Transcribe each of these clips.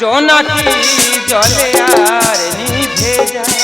জোনাকি জলে আর নিভে যায়।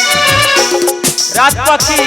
রাত পাখি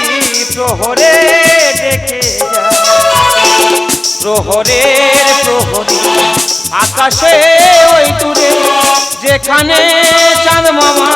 প্রহরে ডেকে যায়। প্রহরের প্রহরী আকাশে ওই দূরে, যেখানে চাঁদ মামা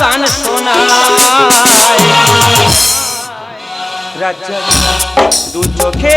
গান শোনায়। রাজা দু চোখে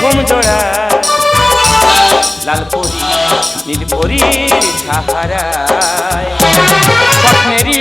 ঘুম জোড়া লাল পরি, নীল পরীর সাহারায়। স্বপ্নেরই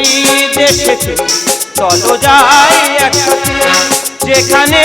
চলো যাই একসাথে, যেখানে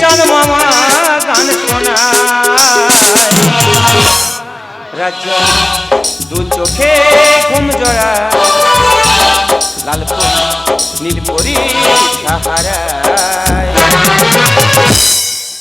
চাঁদ মামা গান শোনায়। রাজা দু চোখে ঘুম জোড়া লাল নীল পরীর সাহারায়।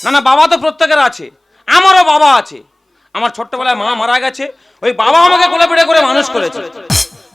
না না, বাবা তো প্রত্যেকের আছে, আমারও বাবা আছে। আমার ছোট্টবেলায় মা মারা গেছে, ওই বাবা আমাকে কোলে পিঠে করে মানুষ করেছে।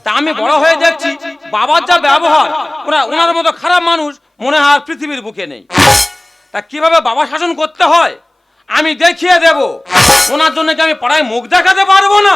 তা আমি বড় হয়ে দেখছি, বাবার যা ব্যবহার, ওরা ওনার মতো খারাপ মানুষ মনে হয় পৃথিবীর বুকে নেই। তা কীভাবে বাবা শাসন করতে হয়, আমি দেখিয়ে দেব। ওনার জন্য কি আমি পাড়ায় মুখ দেখাতে পারব না?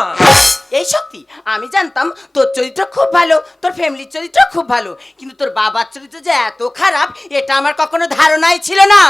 এই শক্তি আমি জানতাম তোর চরিত্র খুব ভালো, তোর ফ্যামিলির চরিত্র খুব ভালো, কিন্তু তোর বাবার চরিত্র যে এত খারাপ, এটা আমার কখনো ধারণাই ছিল না।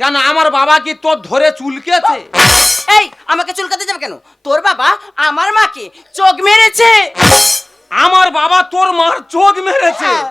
কেন আমার বাবা কি তোর ধরে চুলকেছে? এই আমাকে চুলকাতে যাবে কেন? তোর বাবা আমার মাকে চোখ মেরেছে। আমার বাবা তোর মার চোখ মেরেছে। হ্যাঁ।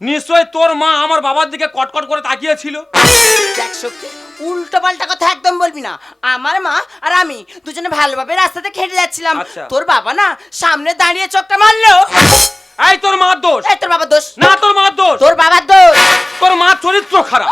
নিশ্চয় তোর মা আমার বাবার দিকে কটকট করে তাকিয়েছিল। দেখ উল্টো পাল্টা কথা একদম বলবি না। আমার মা আর আমি দুজনে ভালোভাবে রাস্তাতে খেটে যাচ্ছিলাম। আচ্ছা। তোর বাবা না সামনে দাঁড়িয়ে চোখটা মারলো। এই তোর মার দোষ। এই তোর বাবার দোষ। না তোর মার দোষ। তোর বাবার দোষ। তোর মার চরিত্র খারাপ।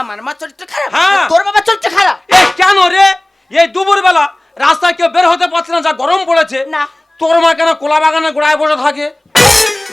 আমার মা চরিত্র খারাপ? হ্যাঁ। তোর বাবা চরিত্র খারাপ? এ কেন রে? এই দুপুর বেলা রাস্তায় কেউ বের হতে পারছে না যা গরম পড়েছে। না। তোর মা কেন কোলা বাগানে গোড়ায় বসে থাকে?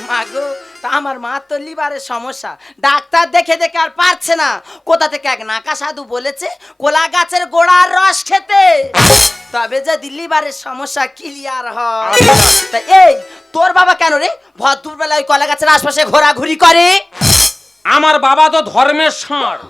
মাগো তা আমার মা তো লিভারের সমস্যা। ডাক্তার দেখে দেখে আর পারছে না। কোথা থেকে এক নাকা সাধু বলেছে কোলা গাছের গোড়ার রস খেতে। তবে যদি লিভারের সমস্যা ক্লিয়ার হয়। তা এই তোর বাবা কেন রে ভদ্র বেলায় কলা গাছের আশপাশে ঘোরাঘুরি করে? আমার বাবা তো ধর্মের ষাঁড়।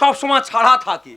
সব সময় ছাড়া থাকে।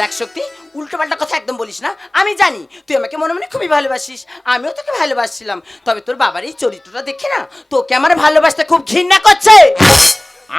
দেখ শক্তি উল্টো পাল্টা কথা একদম বলিস না। আমি জানি তুই আমাকে মনে মনে খুবই ভালোবাসিস। আমিও তোকে ভালোবাসছিলাম। তবে তোর বাবার এই চরিত্রটা দেখি না তোকে আমার ভালোবাসতে খুব ঘৃণা করছে।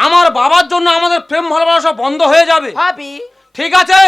আমার বাবার জন্য আমাদের প্রেম ভালোবাসা সব বন্ধ হয়ে যাবে। ভাবি। ঠিক আছে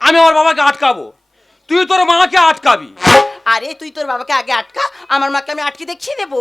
আমি আমার বাবাকে আটকাবো। তুই তোর মাকে আটকাবি। আরে তুই তোর বাবাকে আগে আটকা আমার মাকে আমি আটকে দেখিয়ে দেবো।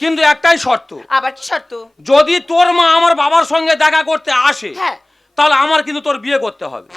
কিন্তু একটাই শর্ত। আবার কি শর্ত? যদি তোর মা আমার বাবার সঙ্গে দেখা করতে আসে হ্যাঁ। তাহলে আমার কিন্তু তোর বিয়ে করতে হবে।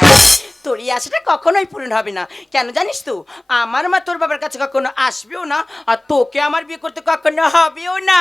তোর এই আশাটা কখনোই পূরণ হবে না। কেন জানিস তো? আমার মা তোর বাবার কাছে কখনো আসবেও না আর তোকে আমার বিয়ে করতে কখনো হবেও না।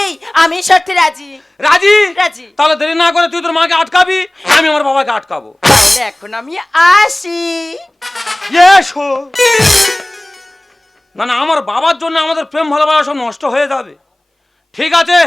এই আমি শর্তে রাজি। রাজি? রাজি। তাহলে দেরি না করে তুই তোর মাকে আটকাবি আমি আমার বাবাকে আটকাবো। তাহলে এখন আমি আসি। এসো। না না আমার বাবার জন্য আমাদের প্রেম ভালোবাসা সব নষ্ট হয়ে যাবে। ঠিক আছে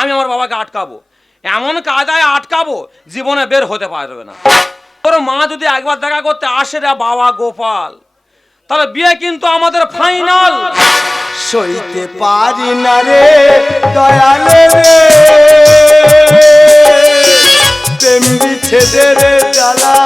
আমি আমার বাবাকে আটকাবো। এমন কাজায় আটকাবো জীবনে বের হতে পারবে না। তোর মা যদি একবার দেখা করতে আসে রে বাবা গোপাল, তাহলে বিয়ে কিন্তু আমাদের ফাইনাল সইতে পারি না রে, দয়ালে রে। প্রেম বিচ্ছেদের জ্বালা,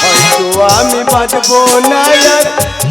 হয়তো আমি বাঁচবো না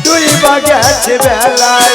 তুই বা গেছে বেলায়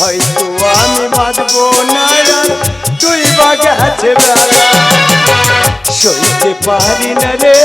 হয়তো আমি বাঁচবো না তুই বা গেছে বেলা সইতে পারি না রে,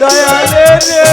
দয়ালে রে।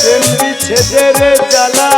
প্রেম বিচ্ছেদের জ্বালা।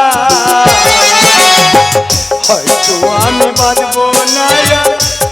হয়তো আমি বাঁচবো না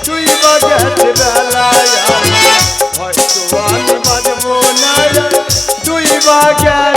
তুই বাজাতে বেলায়। হয়তো আমি বাঁচবো না তুই বাজার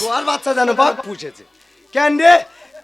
তোমার বাচ্চা যেন বাঘ পুষেছে। কেন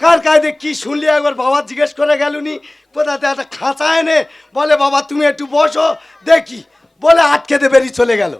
কার কায়দে কি শুনলি? একবার বাবা জিজ্ঞেস করে গেলুনি কোথাতে একটা খাঁচা এনে বলে, বাবা, তুমি একটু বসো, দেখি। বলে আটকেতে বেরিয়ে চলে গেল।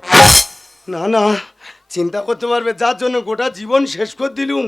না না, চিন্তা করতে পারবে, যার জন্য গোটা জীবন শেষ করে দিলুম।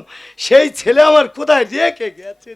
সেই ছেলে আমার কোথায় রেখে গেছে?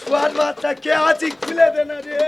সোয়ার বাচ্চা, কে আছি খুলে দে না রে।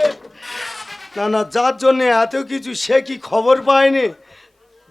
না না, যার জন্য এত কিছু সে কি খবর পায়নি?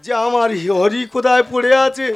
যে আমার হরি কোথায় পড়ে আছে?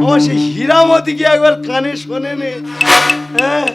আমার সেই হীরামতি কি একবার কানে শোনে নে? হ্যাঁ?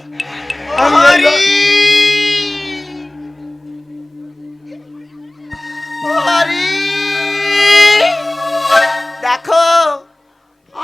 দেখো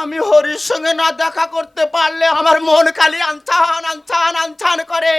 আমি হরির সঙ্গে না দেখা করতে পারলে আমার মন খালি আনছান আনছান আনছান করে।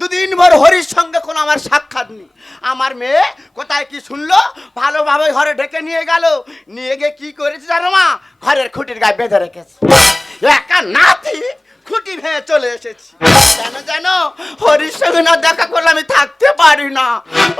দুদিন ভর হরির সঙ্গে কোনো আমার সাক্ষাৎ নেই। আমার মেয়ে কোথায় কি শুনলো? ভালোভাবে ঘরে ডেকে নিয়ে গেল। নিয়ে গিয়ে কি করেছে জানো মা? ঘরের খুঁটির গায়ে বেঁধে রেখেছে। একা নাতি খুঁটি ভেঙে চলে এসেছি। কেন জানো? হরির সঙ্গে না দেখা করলে আমি থাকতে পারি না।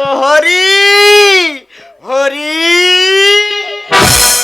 ও হরি হরি।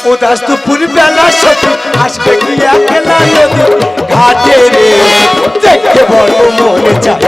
ও দাস দুপুর বেলা সতী আসবে কি খেলা নদী ঘাটে রে। দেখতে বড় মনে চাই।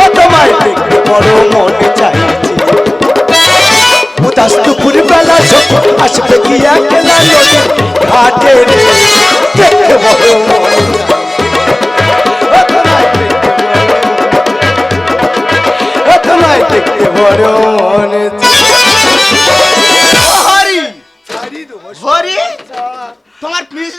ও তোমায় দেখতে বড় মনে চাই।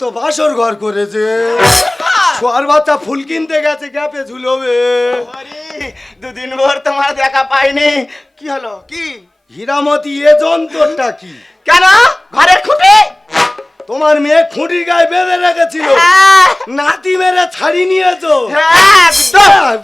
তো বাসর ঘর করেছে। ছোয়ার বাচ্চা ফুল কিনতে গেছে গ্যাপে ঝুলবে। দুদিন ভোর তোমার দেখা পাইনি। কি হলো কি? হীরামতি এ যন্ত্রটা কি? কেন? ঘরের খুঁটি? তোমার মেয়ে খুঁটির গায়ে বেঁধে রেখেছিল। হ্যাঁ, নাতি মেরে ছাড়ি নিয়েছো। হ্যাঁ,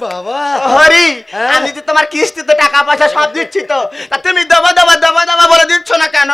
বাবা। হরি হ্যাঁ। আমি তো তোমার কিস্তিতে টাকা পয়সা সব দিচ্ছি তো তা তুমি দেবো দেবো দেবো দেবো বলে দিচ্ছ না কেন?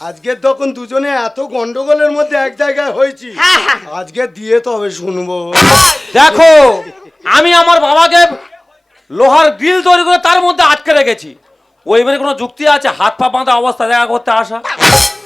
আজকে তখন দুজনে এত গন্ডগোলের মধ্যে এক জায়গায় হয়েছি। হ্যাঁ, হ্যাঁ। আজকে দিয়ে তবে শুনব। দেখো আমি আমার বাবাকে লোহার গ্রিল তৈরি করে তার মধ্যে আটকে রেখেছি। ওই এবারে কোনো যুক্তি আছে? হাত পা বাঁধা অবস্থা দেখা করতে আসা।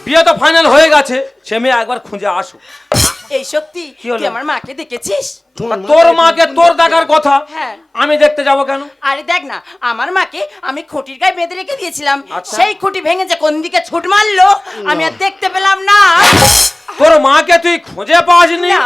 বিয়ে তো ফাইনাল হয়ে গেছে। সে মেয়ে একবার খুঁজে আসো এই শক্তি কি? তুই আমার মাকে দেখেছিস? তোর মাকে তোর দেখার কথা? হ্যাঁ। আমি দেখতে যাব কেন? আরে দেখ না আমার মাকে আমি খুঁটির গায়ে বেঁধে রেখে দিয়েছিলাম। আচ্ছা। সেই খুঁটি ভেঙে যে কোন দিকে ছুট মারলো আমি আর দেখতে পেলাম না। তোর মাকে তুই খুঁজে পাসনি না।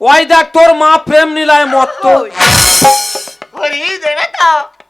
ওই দেখ তোর মা প্রেম নীলায় মত্ত।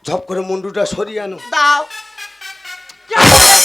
ঝপ করে মুন্ডুটা সরিয়ে আনো। দাও।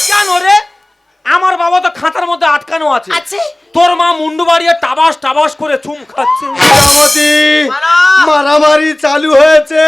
কেন রে? আমার বাবা তো খাতার মধ্যে আটকানো আছে। আছে? তোর মা মুন্ডু বাড়িয়ে টাবাস টাবাস করে চুম খাচ্ছে। মারামারি চালু হয়েছে।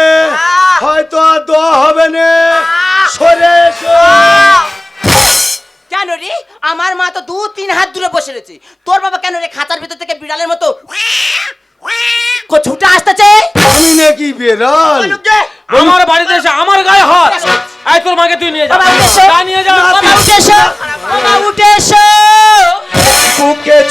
হয়তো আর দোয়া হবে না। সরে এসো। কেন রে? আমার মা তো দু তিন হাত দূরে বসে রয়েছে। তোর বাবা কেন রে খাঁচার ভিতর থেকে বিড়ালের মতো কো ছুটে আসতেছে? আমি নাকি বেড়াল? আমার বাড়িতে এসে আমার গায়ে হাত। এই তোর মাকে তুই নিয়ে। যা। নিয়ে যা।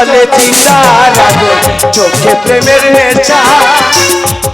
বুকে চলে চিন্তার আগুন চোখে প্রেমের নেশা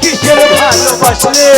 কিসের ভালোবাসলে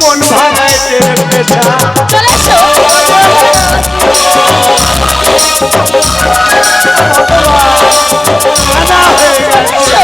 মন ভাঙায় তের পেশা চলে এসো আনা হয়ে গেছে।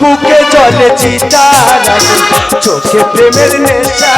বুকে চলে চিন্তার আগুন চোখে প্রেমের নেশা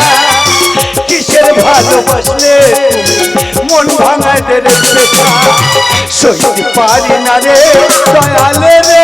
কিসের ভালোবাসলে তুমি মন ভাঙায় তের পেশা সইতে পারি না রে দয়ালে রে।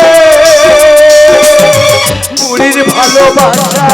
বুড়ির ভালোবাসা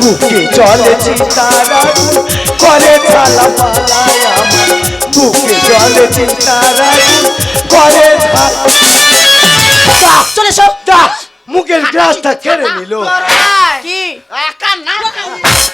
বুকে চলে চিন্তারা করে চালা পালায় আমার। বুকে চলে চিন্তারা করে চলে এসো। মুখের গ্রাসটা কেড়ে নিল। কি?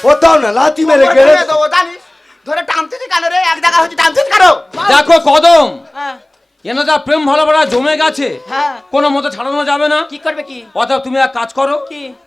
ও দাও না লাথি মেরে কেড়ে দেবো জানিস? ধরে টানতেছি কেন রে? এক জায়গা হচ্ছে টানতেছি কেন? দেখো কদম। হ্যাঁ। এনে যা প্রেম ভালোবাসা জমে গেছে হ্যাঁ। কোনো মতো ছাড়ানো যাবে না। কি করবে কি? অতএব তুমি এক কাজ করো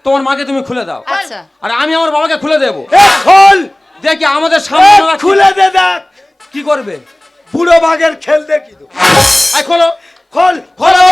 তোমার মাকে তুমি খুলে দাও। আচ্ছা। আর আমি আমার বাবাকে খুলে দেবো। খোল! দেখি আমাদের সামনে খুলে দে দেখ। কি করবে? বুড়ো বাঘের খেল দেখি তো। এই খোলো। খোল খোলো।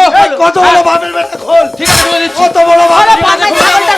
কত বড় বাপের বেটা খোল। ঠিক আছে খুলে দিচ্ছি। কত বড় বাপ খোলো, পাতায়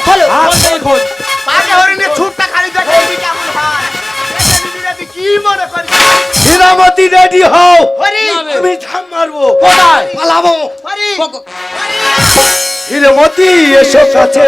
খোল, খোল। পাশে হরিণের ছুটটা খালি দেখে কেমন হয়। কি মনে হীরামতি রেডি হও। হরি! তুমি ঝাম মারবো। কোথায়? পালাবো। হরি! হীরামতি এসো কাছে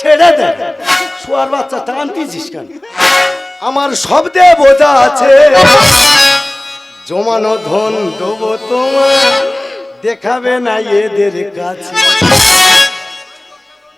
ছেড়ে দে। শোয়ার বাচ্চা টানতিছিস কেন? আমার শব্দে বোঝা আছে। জমানো ধন দেবো তোমার দেখাবে না এদের কাছে।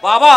বাবা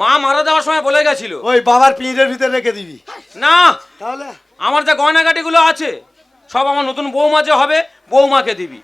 মা মারা যাওয়ার সময় বলে গেছিল। ওই বাবার পিঁড়ের ভিতরে রেখে দিবি। না তাহলে? আমার যে গয়নাগাটিগুলো আছে সব আমার নতুন বৌমা যে হবে বৌমাকে দিবি।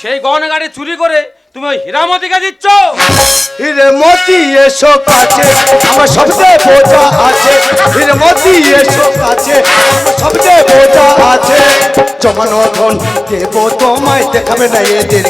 সেই গয়নাগাটি চুরি করে তুমি ওই হীরামতিকে দিচ্ছ। হিরে মতি এসো কাছে আমার সবচেয়ে বোঝা আছে। হিরে মতি এসো কাছে আমার সবচেয়ে বোঝা আছে। জমানো ধন দেব তোমায় দেখাবে না এদের।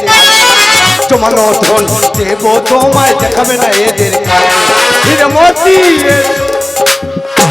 জমানো ধন। দেব তোমায় দেখাবে না এদের কাছে।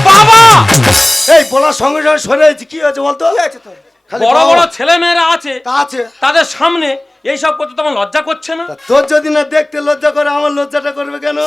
বাবা! এই বলার সঙ্গে সঙ্গে সরে কি হয়েছে বলতো? বড় বড় ছেলে মেয়েরা আছে আছে। তাদের সামনে এইসব করতে তোমার লজ্জা করছে না। তা তোর যদি না দেখতে লজ্জা করে আমার লজ্জাটা করবে কেন?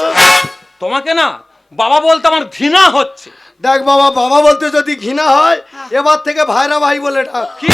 তোমাকে না বাবা বলতে আমার ঘৃণা হচ্ছে। দেখ বাবা বাবা বলতে যদি ঘৃণা হয়। এবার থেকে ভাইরা ভাই বলে ডাক। কি?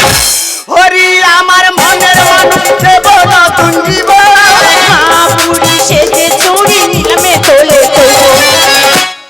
হরি আমার মনের মানুষ দেব নতুন জীবন বুড়ি সেজে চুড়ি নিলামে তোলে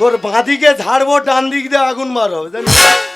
তোর বাঁদিকে ঝাড়বো ডান দিক দিয়ে আগুন মারো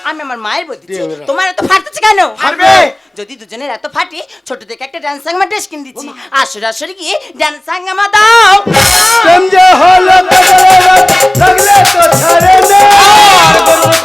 আমি আমার মায়ের বলতেছি তোমার এত ফাটতেছে কেন? ফাটবে। যদি দুজনের এত ফাটে ছোট থেকে একটা ডান্স সাঙ্গামা ড্রেস কিনে দিচ্ছি। আসর আসরে গিয়ে ডান্স দাও। প্রেম হলো লাগলে তো ছাড়ে না আর গরুর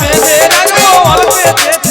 বেঁধে রাখব অল্পেতে ছাড়ে তোর সত্তর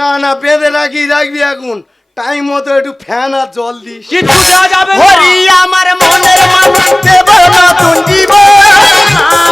না না বেঁধে রাখি রাখবি এখন। টাইম মতো একটু ফ্যান আর জল দিস। কিছু দেওয়া যাবে? না। হরি আমার মনের মানুষ দেব নতুন জীবন।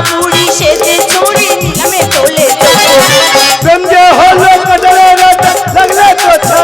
বুড়ি সেজে চুড়ি নিলামে তোলে প্রেম যে হলো লাগলে তো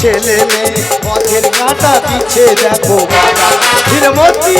ছেলে মেয়ে পথের কাঁটা দিচ্ছে দেখো বাবা। হিরমতি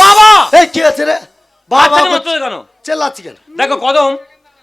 বাবা! এই কি আছে রে? বাবা কেন? চেল্লাচ্ছি কেন? দেখো কদম।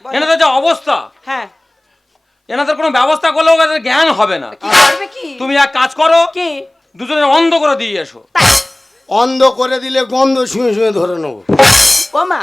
এনাদের যে অবস্থা। হ্যাঁ। এনাদের কোনো ব্যবস্থা করলেও এদের জ্ঞান হবে না। কি তুমি এক কাজ করো কি? দুজনে অন্ধ করে দিয়ে এসো। অন্ধ করে দিলে গন্ধ শুয়ে শুয়ে ধরে নেব। ও মা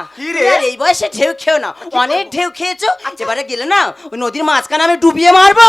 আর এই বয়সে ঢেউ খেও না। অনেক ঢেউ খেয়েছো এবারে গেলে না ওই নদীর মাঝখানে আমি ডুবিয়ে মারবো।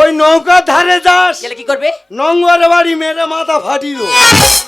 ওই নৌকার ধারে যাস। গেলে কি করবে? নঙ্গরে বাড়ি মেরে মাথা ফাটিয়ে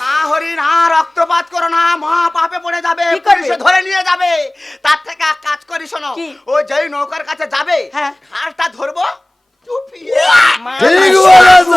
না হরি না রক্তপাত করো না মহা পাপে পড়ে যাবে? পুলিশে ধরে নিয়ে যাবে। তার থেকে এক কাজ করি শোনো? ও যেই নৌকার কাছে যাবে হ্যাঁ। ঘাসটা ধরবো ঠিক বলেছ।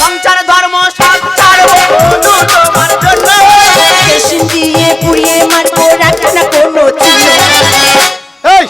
সংসার ধর্ম সব ছাড়বো তোমার জন্য। দিয়ে পুড়িয়ে মারবো রাখবে না কোনো এই!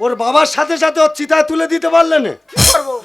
ওর বাবার সাথে সাথে ওর চিতায় তুলে দিতে পারলে না।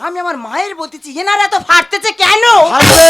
আমি আমার মায়ের বলতেছি এনার এত ফাটতেছে কেন? ফাটবে!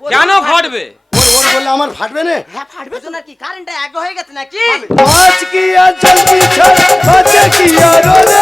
কেন ফাটবে? ওর ওর বললে আমার ফাটবে না। হ্যাঁ ফাটবে তো নাকি? কারেন্টটা এক হয়ে গেছে নাকি? মাছ কি আর জলদি ছাড় বাচ্চা কি আর ওরে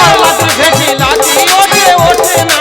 আর লাঠি ঠেকি লাঠি ওঠে ওঠে না।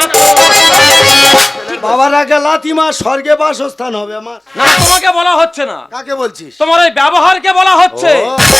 বাবার আগে লাথি মার স্বর্গে বাসস্থান হবে আমার। না তোমাকে বলা হচ্ছে না। কাকে বলছিস? তোমার ওই ব্যবহারকে বলা হচ্ছে।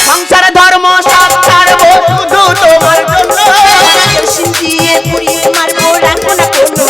সংসার ধর্ম সব ছাড়বো শুধু তোমার জন্য। কেশিন পুড়িয়ে মারবো রাখব না কোনো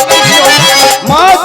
মাছ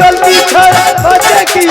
জলদি ছাড় ঠেকি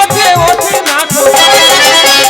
ওঠে ওঠে না।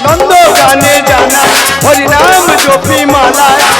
নন্দ গানে জানা হরিনাম জপি মালায়।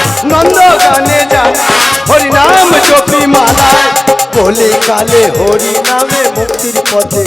কলি কালে হরি নামে মুক্তির পথে।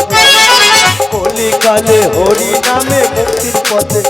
কলি কালে হরি নামে মুক্তির পথে।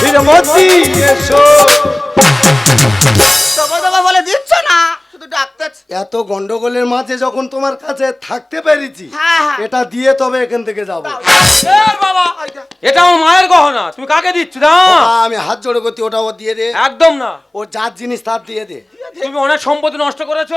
বীরমতি এসো। বলে দিচ্ছ না শুধু ডাক্তার এত গন্ডগোলের মাঝে যখন তোমার কাছে থাকতে পেরেছি হ্যাঁ, হ্যাঁ। এটা দিয়ে তবে এখান থেকে যাব। বাবা এটা আমার মায়ের গহনা তুমি কাকে দিচ্ছ? না আমি হাত জোড়ে করছি ওটা ও দিয়ে দে। একদম না। ও যার জিনিস তার দিয়ে দে। তুমি অনেক সম্পত্তি নষ্ট করেছ।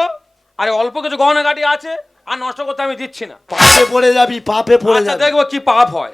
আর অল্প কিছু গহনা গাটি আছে আর নষ্ট করতে আমি দিচ্ছি না। পাপে পড়ে যাবি পাপে পড়ে আচ্ছা যাবি। দেখব কি পাপ হয়।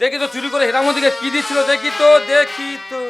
দেখি তো চুরি করে হেরার মধ্যে কি দিচ্ছিল দেখি তো দেখি তো।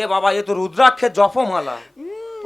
এ বাবা এ তো রুদ্রাক্ষের জপমালা।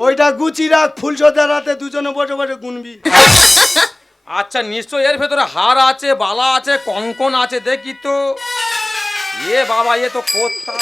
ওইটা গুচি রাখ ফুল সজ্জা রাতে দুজনে বসে বসে গুনবি। আচ্ছা নিশ্চয় এর ভেতরে হার আছে বালা আছে কঙ্কন আছে দেখি তো। এ বাবা এ তো কোথা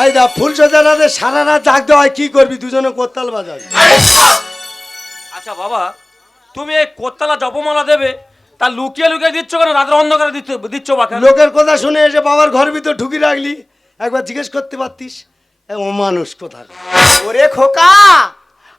আই দা ফুল সজ্জা রাতে সারা রাত জাগতে হয় কি করবি? দুজনে কোত্তাল বাজাবি। আচ্ছা বাবা তুমি এই কোত্তালা জপমালা দেবে তা লুকিয়ে লুকিয়ে দিচ্ছ কেন? রাতের অন্ধকারে দিচ্ছ দিচ্ছ বা লোকের কথা শুনে এসে বাবার ঘর ভিতর ঢুকি রাখলি। একবার জিজ্ঞেস করতে পারতিস ও মানুষ কোথায় ওরে খোকা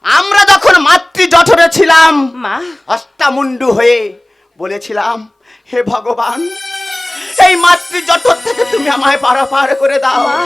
আমরা যখন মাতৃ জঠরে ছিলাম মা। অষ্টামুন্ডু হয়ে বলেছিলাম হে ভগবান এই মাতৃ জঠর থেকে তুমি আমায় পারাপার করে দাও। মা।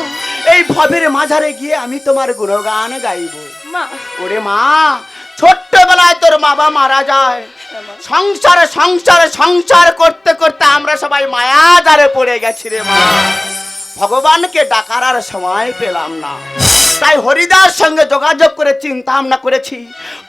এই ভবের মাঝারে গিয়ে আমি তোমার গুণগান গাইব। মা। ওরে মা ছোট্টবেলায় তোর বাবা মারা যায়। সংসারে সংসারে সংসার করতে করতে আমরা সবাই মায়া জারে পড়ে গেছি রে মা। ভগবানকে ডাকার আর সময় পেলাম না। তাই হরিদার সঙ্গে যোগাযোগ করে চিন্তা ভাবনা করেছি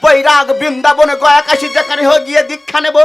বৈরাগ বৃন্দাবন গয়াকাশি যেখানে হোক গিয়ে দীক্ষা নেব।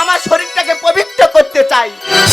আমার শরীরটাকে পবিত্র করতে চাই।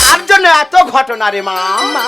তার জন্য এত ঘটনা রে মা মা।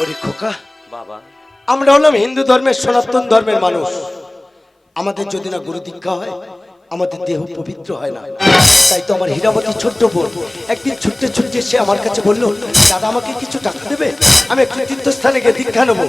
ওরে খোকা বাবা। আমরা হলাম হিন্দু ধর্মের সনাতন ধর্মের মানুষ। আমাদের যদি না গুরু দীক্ষা হয়, আমাদের দেহ পবিত্র হয় না। তাই তো আমার হীরাবতী ছোট্ট বোন একদিন ছুটতে ছুটতে সে আমার কাছে বলল, দাদা আমাকে কিছু টাকা দেবে? আমি একটু তীর্থস্থানে গিয়ে দীক্ষা নেব।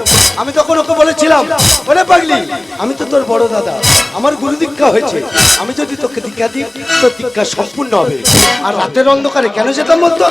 আমি তখন ওকে বলেছিলাম বলে পাগলি, আমি তো তোর বড় দাদা, আমার গুরু দীক্ষা হয়েছে। আমি যদি তোকে দীক্ষা দিই, তোর দীক্ষা সম্পূর্ণ হবে। আর রাতের অন্ধকারে কেন যেতাম বলতো?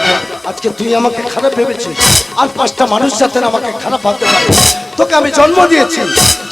আজকে তুই আমাকে খারাপ ভেবেছিস, আর পাঁচটা মানুষ যাতে আমাকে খারাপ ভাবতে পারে। তোকে আমি জন্ম দিয়েছি।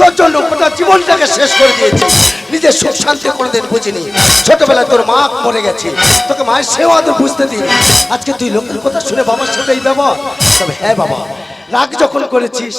তোর জন্য গোটা জীবনটাকে শেষ করে দিয়েছি। নিজের সুখ শান্তি কোনোদিন বুঝিনি। ছোটবেলায় তোর মা মরে গেছে। তোকে মায়ের সেবা তো বুঝতে দিই আজকে তুই লোকের কথা শুনে বাবার সাথে এই ব্যবহার। তবে হ্যাঁ বাবা, রাগ যখন করেছিস,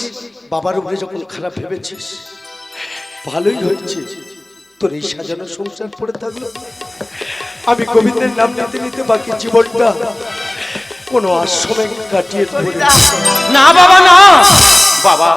বাবার উপরে যখন খারাপ ভেবেছিস, ভালোই হয়েছে। তোর এই সাজানো সংসার পড়ে থাকল। আমি গোবিন্দের নাম নিতে নিতে বাকি জীবনটা কোনো আশ্রমে কাটিয়ে না বাবা বাবা।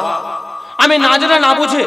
আমি না জেনে না বুঝে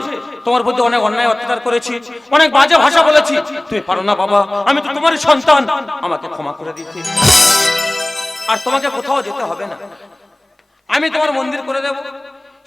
তোমার প্রতি অনেক অন্যায় অত্যাচার করেছি, অনেক বাজে ভাষা বলেছি। তুমি পারো না বাবা, আমি তো তোমারই সন্তান। আমাকে ক্ষমা করে দিতে। আর তোমাকে কোথাও যেতে হবে না। আমি তোমার মন্দির করে দেব।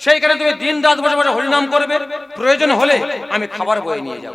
সেইখানে তুমি দিন রাত বসে বসে হরিনাম করবে। প্রয়োজন হলে আমি খাবার বয়ে নিয়ে যাব।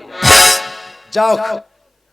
যাও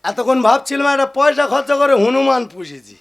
এতক্ষণ ভাবছিলাম একটা পয়সা খরচা করে হনুমান পুষেছি।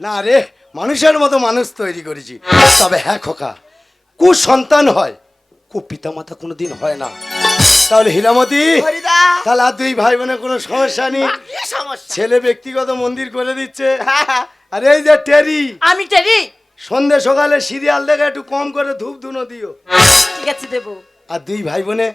না রে, মানুষের মতো মানুষ তৈরি করেছি। তবে হ্যাঁ খোকা কু সন্তান হয়। কু পিতা মাতা কোনোদিন হয় না। তাহলে হীরামতি তাহলে আর দুই ভাই বোনের কোনো সমস্যা নেই। ছেলে ব্যক্তিগত মন্দির করে দিচ্ছে। হ্যাঁ, হ্যাঁ। আর এই যে টেরি। আমি টেরি? সন্ধে সকালে সিরিয়াল দেখে একটু কম করে ধূপ ধুনো দিও। ঠিক আছে দেবো। আর দুই ভাই বোনে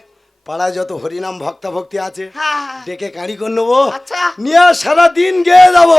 পাড়ায় যত হরিনাম ভক্তা ভক্তি আছে হ্যাঁ। ডেকে কাঁড়ি করে নেব। আচ্ছা। নিয়ে সারা দিন গেয়ে যাব।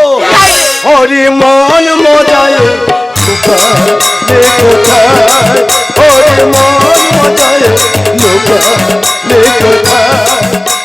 হরি মন মজায় হরি মন মজায়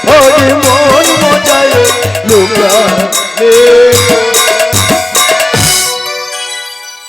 হরি মন মজায়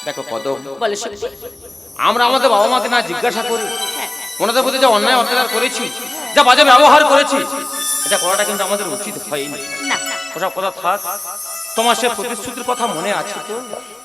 দেখো সত্যি। আমরা আমাদের বাবা মাকে না জিজ্ঞাসা করি ওনাদের প্রতি যে অন্যায় অত্যাচার করেছি যা বাজে ব্যবহার করেছি। এটা করাটা কিন্তু আমাদের উচিত হয়নি। ওসব কথা থাক। তোমার সে প্রতিশ্রুতির কথা মনে আছে তো?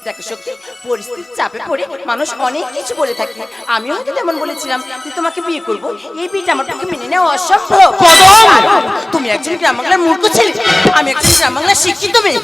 দেখো সত্যি পরিস্থিতির চাপে পড়ে মানুষ অনেক কিছু বলে থাকে। আমিও হয়তো তেমন বলেছিলাম যে তোমাকে বিয়ে করব। এই বিয়েটা আমার পক্ষে মেনে নেওয়া অসম্ভব। তুমি একজন গ্রাম বাংলার মূর্খ ছেলে। আমি একজন গ্রাম বাংলার শিক্ষিত মেয়ে।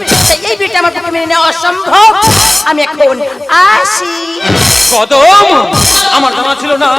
এই বিয়েটা আমার পক্ষে মেনে নেওয়া অসম্ভব। আমি এখন আসি। কদম আমার জানা ছিল না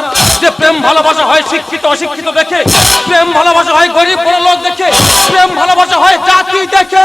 যে প্রেম ভালোবাসা হয় শিক্ষিত অশিক্ষিত দেখে। প্রেম ভালোবাসা হয় গরিব বড় লোক দেখে। প্রেম ভালোবাসা হয় জাতি দেখে।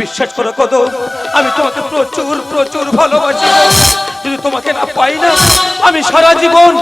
বিশ্বাস করো কদম আমি তোমাকে প্রচুর প্রচুর ভালোবাসি। যদি তোমাকে না পাই না আমি সারা জীবন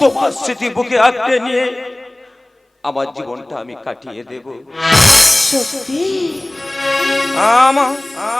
তোমার স্মৃতি বুকে আঁকড়ে নিয়ে আমার জীবনটা আমি কাটিয়ে দেব। সত্যি? আমা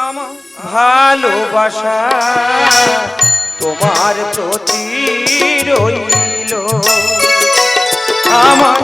আমার ভালোবাসা। তোমার প্রতি রইল। আমার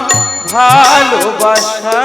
ভালোবাসা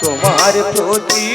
তোমার প্রতি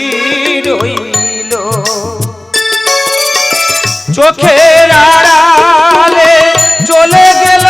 রইল। চোখের আড়ালে চলে গেল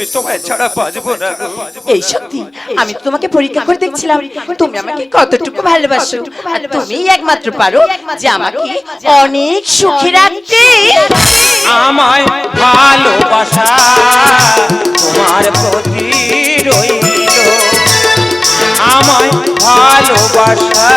আমি তোমায় ছাড়া বাঁচবো না এই সত্যি আমি তো তোমাকে পরীক্ষা করে দেখছিলাম। তুমি আমাকে কতটুকু ভালোবাসো? আর তুমি একমাত্র পারো যে আমাকে অনেক সুখে রাখতে। আমায় ভালোবাসা তোমার প্রতি রইল। আমায় ভালোবাসা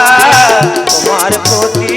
তোমার প্রতি